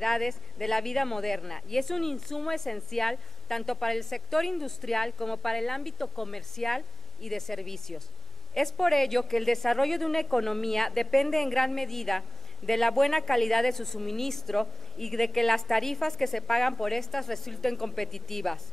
de la vida moderna y es un insumo esencial tanto para el sector industrial como para el ámbito comercial y de servicios. Es por ello que el desarrollo de una economía depende en gran medida de la buena calidad de su suministro y de que las tarifas que se pagan por estas resulten competitivas.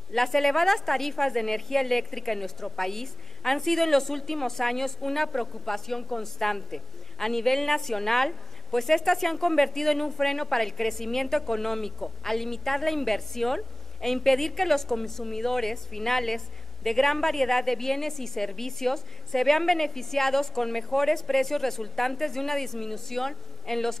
Las elevadas tarifas de energía eléctrica en nuestro país han sido en los últimos años una preocupación constante a nivel nacional, pues éstas se han convertido en un freno para el crecimiento económico, al limitar la inversión e impedir que los consumidores finales de gran variedad de bienes y servicios se vean beneficiados con mejores precios resultantes de una disminución en los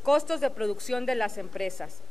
costos de producción de las empresas.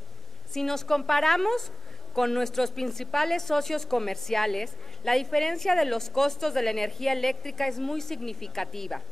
Si nos comparamos con nuestros principales socios comerciales, la diferencia de los costos de la energía eléctrica es muy significativa.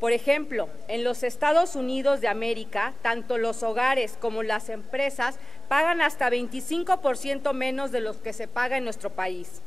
Por ejemplo, en los Estados Unidos de América, tanto los hogares como las empresas pagan hasta 25% menos de lo que se paga en nuestro país.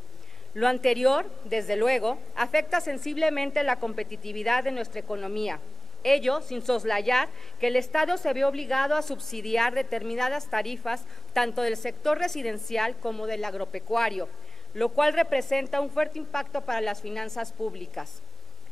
Lo anterior, desde luego, afecta sensiblemente la competitividad de nuestra economía. Ello sin soslayar que el Estado se ve obligado a subsidiar determinadas tarifas tanto del sector residencial como del agropecuario, lo cual representa un fuerte impacto para las finanzas públicas.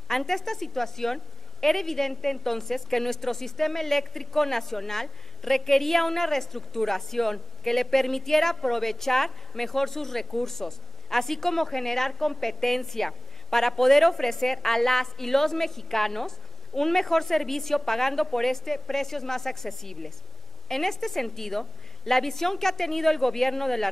Ante esta situación, era evidente entonces que nuestro sistema eléctrico nacional requería una reestructuración que le permitiera aprovechar mejor sus recursos, así como generar competencia para poder ofrecer a las y los mexicanos un mejor servicio pagando por este precios más accesibles. En este sentido, la visión que ha tenido el Gobierno de la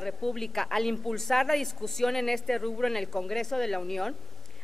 República al impulsar la discusión en este rubro en el Congreso de la Unión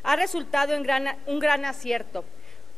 ha resultado un gran acierto,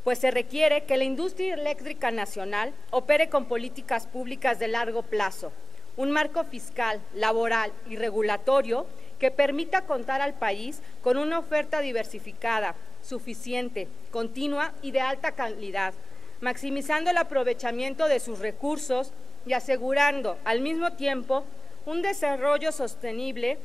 pues se requiere que la industria eléctrica nacional opere con políticas públicas de largo plazo, un marco fiscal, laboral y regulatorio que permita contar al país con una oferta diversificada, suficiente, continua y de alta calidad, maximizando el aprovechamiento de sus recursos y asegurando al mismo tiempo un desarrollo sostenible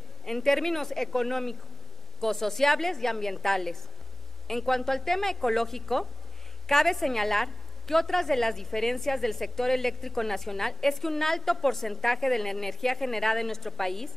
en términos económicos, sociables y ambientales. En cuanto al tema ecológico, cabe señalar que otras de las diferencias del sector eléctrico nacional es que un alto porcentaje de la energía generada en nuestro país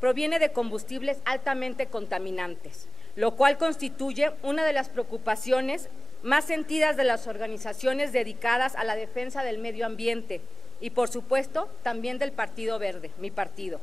proviene de combustibles altamente contaminantes, lo cual constituye una de las preocupaciones más sentidas de las organizaciones dedicadas a la defensa del medio ambiente y, por supuesto, también del Partido Verde, mi partido.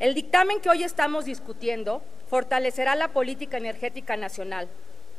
El dictamen que hoy estamos discutiendo fortalecerá la política energética nacional,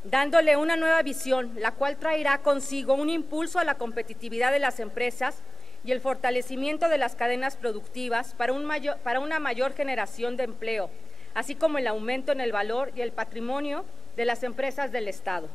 dándole una nueva visión, la cual traerá consigo un impulso a la competitividad de las empresas y el fortalecimiento de las cadenas productivas para, una mayor generación de empleo, así como el aumento en el valor y el patrimonio de las empresas del Estado.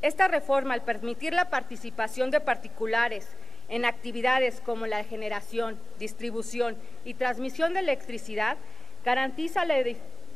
Esta reforma, al permitir la participación de particulares en actividades como la generación, distribución y transmisión de electricidad, garantiza la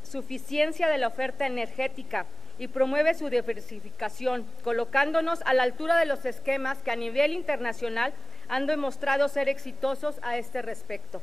suficiencia de la oferta energética y promueve su diversificación, colocándonos a la altura de los esquemas que a nivel internacional han demostrado ser exitosos a este respecto.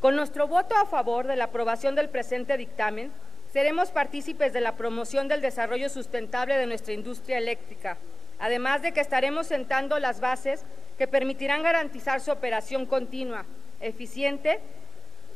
Con nuestro voto a favor de la aprobación del presente dictamen, seremos partícipes de la promoción del desarrollo sustentable de nuestra industria eléctrica, además de que estaremos sentando las bases que permitirán garantizar su operación continua, eficiente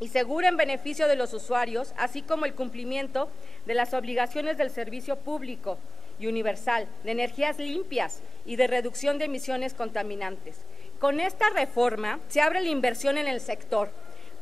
y segura en beneficio de los usuarios, así como el cumplimiento de las obligaciones del servicio público y universal de energías limpias y de reducción de emisiones contaminantes. Con esta reforma se abre la inversión en el sector,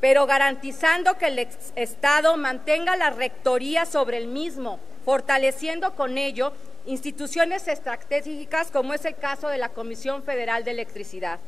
pero garantizando que el Estado mantenga la rectoría sobre el mismo, fortaleciendo con ello instituciones estratégicas como es el caso de la Comisión Federal de Electricidad.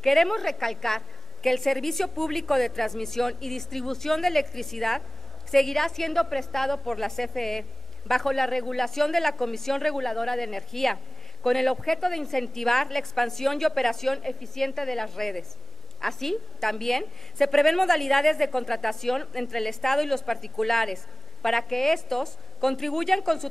Queremos recalcar que el servicio público de transmisión y distribución de electricidad seguirá siendo prestado por la CFE bajo la regulación de la Comisión Reguladora de Energía, con el objeto de incentivar la expansión y operación eficiente de las redes. Así, también se prevén modalidades de contratación entre el Estado y los particulares para que estos contribuyan con su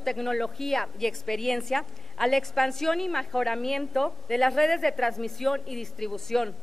tecnología y experiencia a la expansión y mejoramiento de las redes de transmisión y distribución,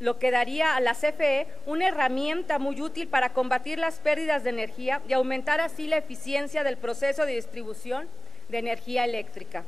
lo que daría a la CFE una herramienta muy útil para combatir las pérdidas de energía y aumentar así la eficiencia del proceso de distribución de energía eléctrica.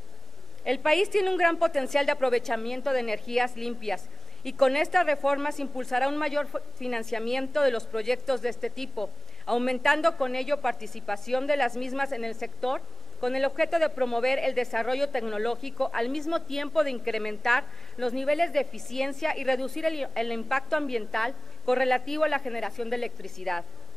El país tiene un gran potencial de aprovechamiento de energías limpias y con estas reformas impulsará un mayor financiamiento de los proyectos de este tipo, aumentando con ello participación de las mismas en el sector con el objeto de promover el desarrollo tecnológico al mismo tiempo de incrementar los niveles de eficiencia y reducir el, impacto ambiental correlativo a la generación de electricidad.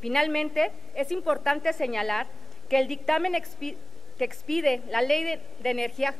Finalmente, es importante señalar que el dictamen que expide la Ley de, de Energía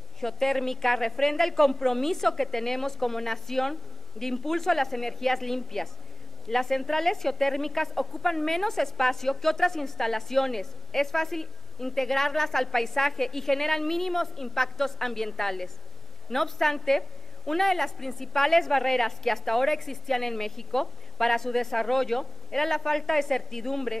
Geotérmica refrenda el compromiso que tenemos como nación de impulso a las energías limpias. Las centrales geotérmicas ocupan menos espacio que otras instalaciones. Es fácil integrarlas al paisaje y generan mínimos impactos ambientales. No obstante, una de las principales barreras que hasta ahora existían en México para su desarrollo era la falta de certidumbre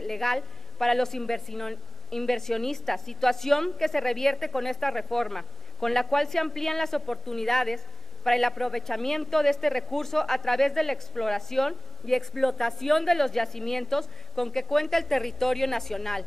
legal para los inversionistas, situación que se revierte con esta reforma, con la cual se amplían las oportunidades para el aprovechamiento de este recurso a través de la exploración y explotación de los yacimientos con que cuenta el territorio nacional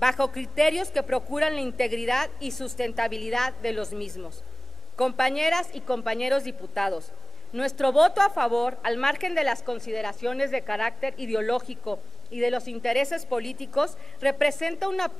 bajo criterios que procuran la integridad y sustentabilidad de los mismos. Compañeras y compañeros diputados, nuestro voto a favor, al margen de las consideraciones de carácter ideológico y de los intereses políticos, representa una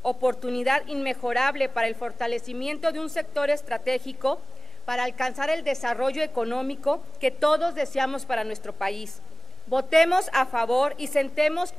oportunidad inmejorable para el fortalecimiento de un sector estratégico para alcanzar el desarrollo económico que todos deseamos para nuestro país. Votemos a favor y sentemos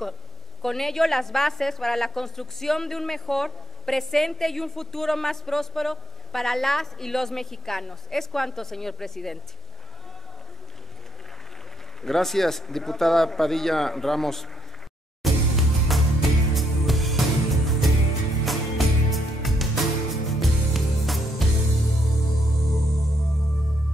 con ello las bases para la construcción de un mejor presente y un futuro más próspero para las y los mexicanos. Es cuanto, señor presidente. Gracias, diputada Padilla Ramos.